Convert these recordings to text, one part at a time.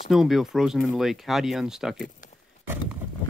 snowmobile frozen in the lake. How do you unstuck it?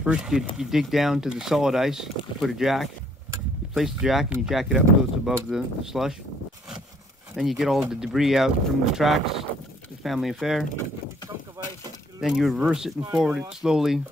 First, you, you dig down to the solid ice, you put a jack, you place the jack and you jack it up so it's above the, the slush. Then you get all the debris out from the tracks, the family affair. Then you reverse it and forward it slowly,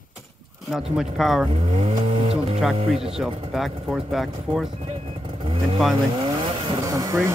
not too much power, until the track frees itself. Back and forth, back and forth. And finally, it'll come free.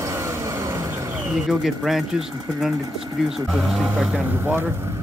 And you go get branches and put it under the skidoo so it doesn't sink back down to the water.